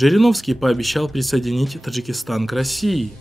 Жириновский пообещал присоединить Таджикистан к России.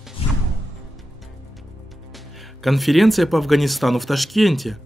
Конференция по Афганистану в Ташкенте.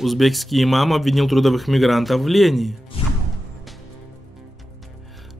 Узбекский имам обвинил трудовых мигрантов в лени.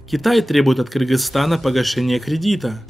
Китай требует от Кыргызстана погашения кредита.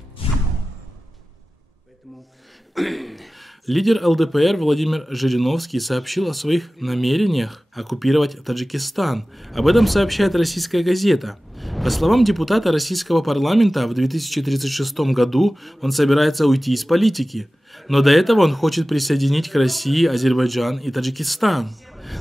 Лидер ЛДПР Владимир Жириновский сообщил о своих намерениях оккупировать Таджикистан. Об этом сообщает российская газета. По словам депутата российского парламента, в 2036 году он собирается уйти из политики. Но до этого он хочет присоединить к России Азербайджан и Таджикистан.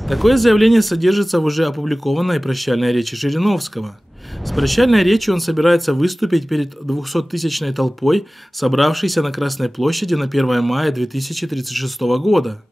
Такое заявление содержится в уже опубликованной прощальной речи Жириновского – с прощальной речью он собирается выступить перед 200-тысячной толпой, собравшейся на Красной площади на 1 мая 2036 года.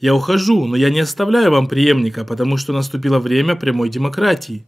«Я ухожу, но я не оставляю вам преемника, потому что наступило время прямой демократии.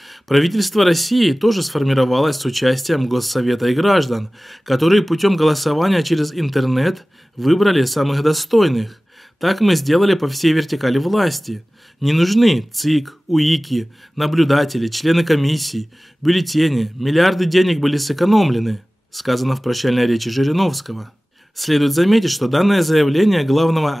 Правительство России тоже сформировалось с участием Госсовета и граждан, которые путем голосования через интернет выбрали самых достойных. Так мы сделали по всей вертикали власти. Не нужны ЦИК, УИКи, наблюдатели, члены комиссий, бюллетени, миллиарды денег были сэкономлены, сказано в прощальной речи Жириновского. Следует заметить, что данное заявление главного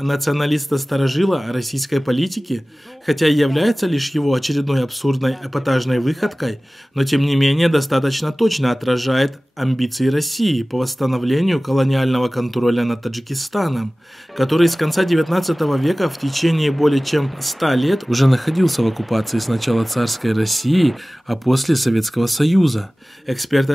националиста-старожила российской политике, хотя и является лишь его очередной абсурдной эпатажной выходкой, но тем не менее достаточно точно отражает амбиции России по восстановлению колониального контроля над Таджикистаном, который с конца 19 века в течение более чем 100 лет уже находился в оккупации сначала царской России, а после Советского Союза. Эксперты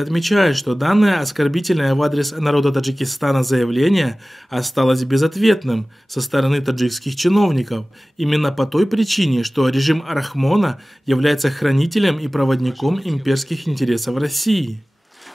отмечают, что данное оскорбительное в адрес народа Таджикистана заявление заявление осталось безответным со стороны таджикских чиновников, именно по той причине, что режим Арахмона является хранителем и проводником имперских интересов России.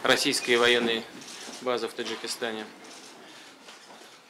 Российские военные базы в Таджикистане.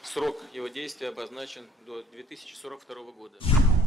Срок его действия обозначен до 2042 года.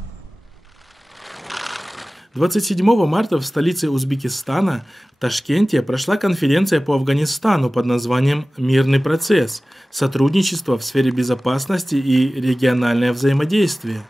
27 марта в столице Узбекистана, Ташкенте, прошла конференция по Афганистану под названием «Мирный процесс. Сотрудничество в сфере безопасности и региональное взаимодействие».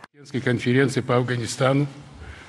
Конференции по Афганистану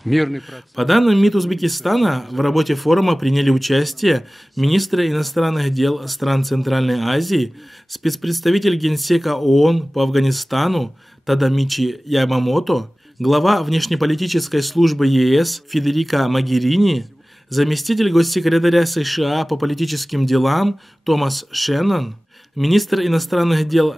Мирный процесс. По данным МИД Узбекистана, в работе форума приняли участие министры иностранных дел стран Центральной Азии, спецпредставитель Генсека ООН по Афганистану Тадамичи Ямамото, глава внешнеполитической службы ЕС Федерика Магерини, заместитель госсекретаря США по политическим делам Томас Шеннон, министр иностранных дел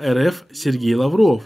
РФ Сергей Лавров.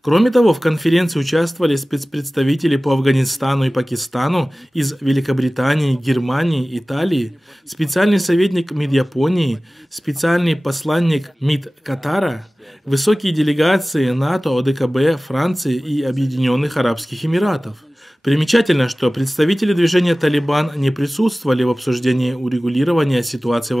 Кроме того, в конференции участвовали спецпредставители по Афганистану и Пакистану из Великобритании, Германии, Италии, специальный советник МИД Японии, специальный посланник МИД Катара, высокие делегации НАТО, ОДКБ, Франции и Объединенных Арабских Эмиратов. Примечательно, что представители движения «Талибан» не присутствовали в обсуждении урегулирования ситуации в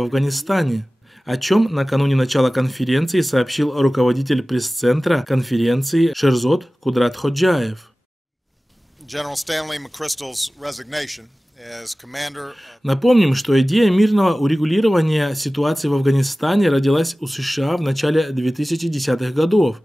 Афганистане о чем накануне начала конференции сообщил руководитель пресс-центра конференции Шерзот Кудрат Ходжаев. Напомним, что идея мирного урегулирования ситуации в Афганистане родилась у США в начале 2010-х годов,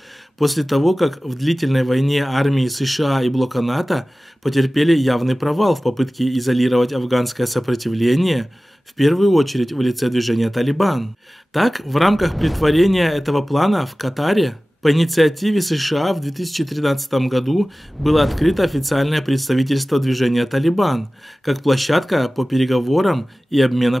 после того, как в длительной войне армии США и блока НАТО потерпели явный провал в попытке изолировать афганское сопротивление, в первую очередь в лице движения «Талибан». Так, в рамках притворения этого плана в Катаре по инициативе США в 2013 году было открыто официальное представительство движения «Талибан» как площадка по переговорам и обмена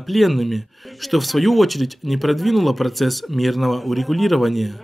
пленными, что в свою очередь не продвинуло процесс мирного урегулирования.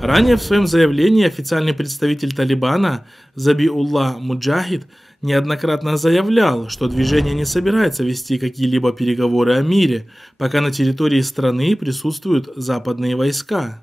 Ранее в своем заявлении официальный представитель Талибана Забиулла Муджахид неоднократно заявлял, что движение не собирается вести какие-либо переговоры о мире, пока на территории страны присутствуют западные войска.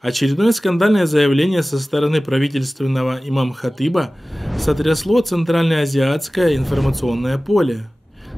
Очередное скандальное заявление со стороны правительственного имам Хатыба сотрясло центральноазиатское информационное поле.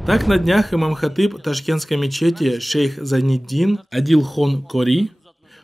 Так на днях имам Хатыб Ташкентской мечети шейх Заниддин Адил Хон Кори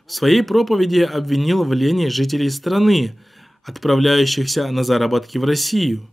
в своей проповеди обвинил в лени жителей страны, отправляющихся на заработки в Россию.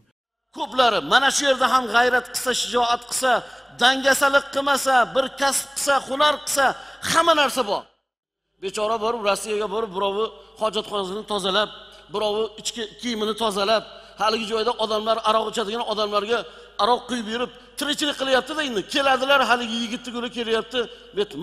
bechora borib rossiyaga borib birovi hojatxonasini tozalab birovi ichki kiyimini tozalab haligi joyda odamlar aroq ichadigan odamlarga aroq quyib yurib tirikchilik qilyaptida endi. Keladilar haligi yigitni guli kelyapti.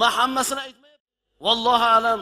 Man hammasini aytmayapman vallohu alam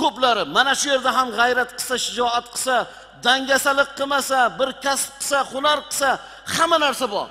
ko'plari mana shu yerda ham g'ayrat qilsa shijoat qilsa dangasalik qilmasa bir kasb qilsa hunar qilsa hamma narsa bor.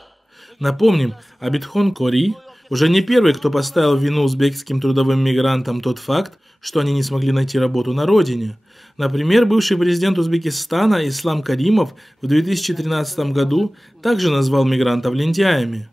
Напомним, Абитхон Кори уже не первый, кто поставил вину узбекским трудовым мигрантам тот факт, что они не смогли найти работу на родине. Например, бывший президент Узбекистана Ислам Каримов в 2013 году также назвал мигрантов лентяями.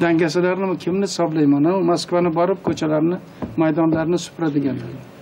dangasalarni kimni hisoblayman moskvani borib ko'chalarni maydonlarni supuradiganlar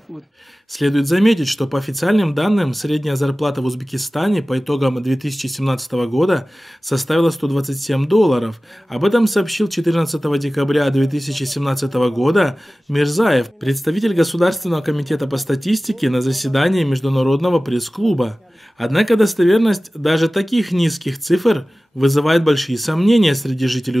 Следует заметить, что по официальным данным средняя зарплата в Узбекистане по итогам 2017 года составила 127 долларов. Об этом сообщил 14 декабря 2017 года Мирзаев, представитель Государственного комитета по статистике на заседании Международного пресс-клуба. Однако достоверность даже таких низких цифр вызывает большие сомнения среди жителей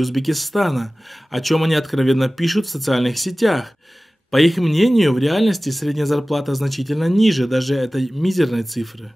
Узбекистана, о чем они откровенно пишут в социальных сетях – по их мнению, в реальности средняя зарплата значительно ниже даже этой мизерной цифры.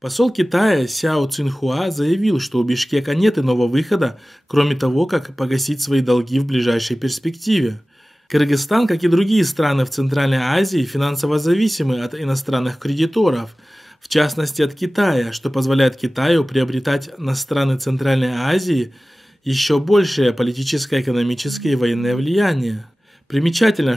Посол Китая Сяо Цинхуа заявил, что у Бишкека нет иного выхода, кроме того, как погасить свои долги в ближайшей перспективе. Кыргызстан, как и другие страны в Центральной Азии, финансово зависимы от иностранных кредиторов, в частности от Китая, что позволяет Китаю приобретать на страны Центральной Азии – еще большее политическое, экономическое и военное влияние. Примечательно,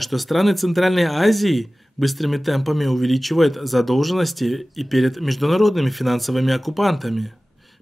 что страны Центральной Азии быстрыми темпами увеличивают задолженности и перед международными финансовыми оккупантами.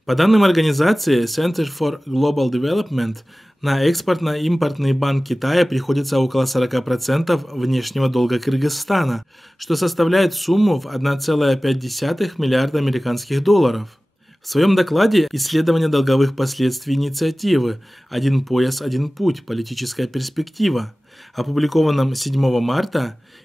По данным организации Center for Global Development, на экспортно-импортный банк Китая приходится около 40% внешнего долга Кыргызстана, что составляет сумму в 1,5 миллиарда американских долларов. В своем докладе «Исследование долговых последствий инициативы. Один пояс, один путь. Политическая перспектива», опубликованном 7 марта,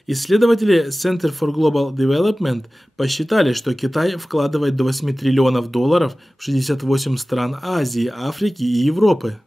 исследователи Center for Global Development посчитали, что Китай вкладывает до 8 триллионов долларов в 68 стран Азии, Африки и Европы.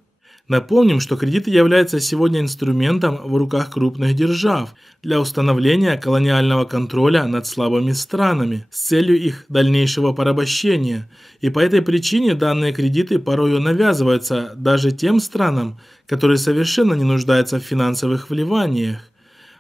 Напомним, что кредиты являются сегодня инструментом в руках крупных держав для установления колониального контроля над слабыми странами с целью их дальнейшего порабощения. И по этой причине данные кредиты порою навязываются даже тем странам, которые совершенно не нуждаются в финансовых вливаниях.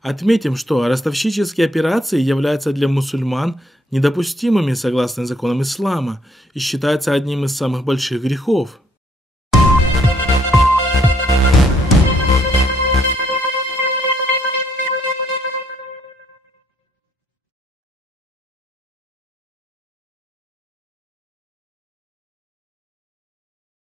Отметим, что ростовщические операции являются для мусульман недопустимыми согласно законам ислама и считаются одним из самых больших грехов.